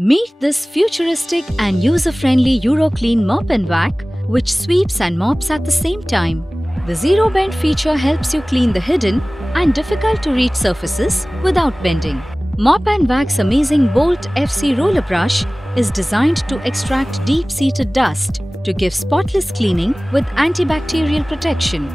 Meet this futuristic and user-friendly Euroclean Mop and Vac which sweeps and mops at the same time. The Zero Bend feature helps you clean the hidden and difficult to reach surfaces without bending. Mop and Vac's amazing Bolt FC roller brush is designed to extract deep-seated dust to give spotless cleaning with antibacterial protection.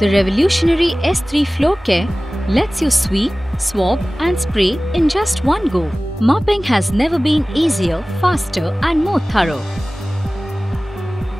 The revolutionary S3 Floor Care lets you sweep, swab and spray in just one go. Mopping has never been easier, faster and more thorough.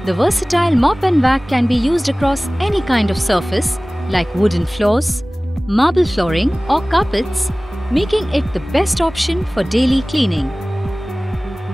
The versatile mop and vac can be used across any kind of surface like wooden floors, marble flooring or carpets, making it the best option for daily cleaning.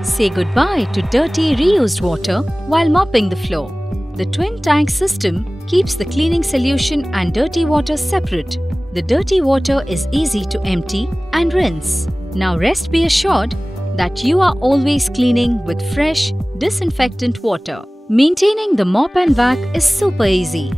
Say goodbye to dirty reused water while mopping the floor. The twin tank system keeps the cleaning solution and dirty water separate. The dirty water is easy to empty and rinse. Now rest be assured that you are always cleaning with fresh, disinfectant water. Maintaining the mop and vac is super easy.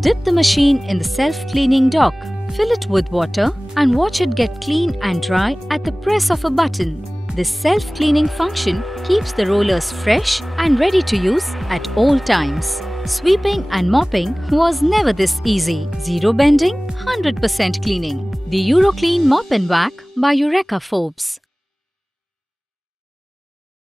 Dip the machine in the self-cleaning dock, fill it with water and watch it get clean and dry at the press of a button. This self-cleaning function keeps the rollers fresh and ready to use at all times. Sweeping and mopping was never this easy. Zero bending, 100% cleaning. The Euroclean Mop and Vac by Eureka Forbes.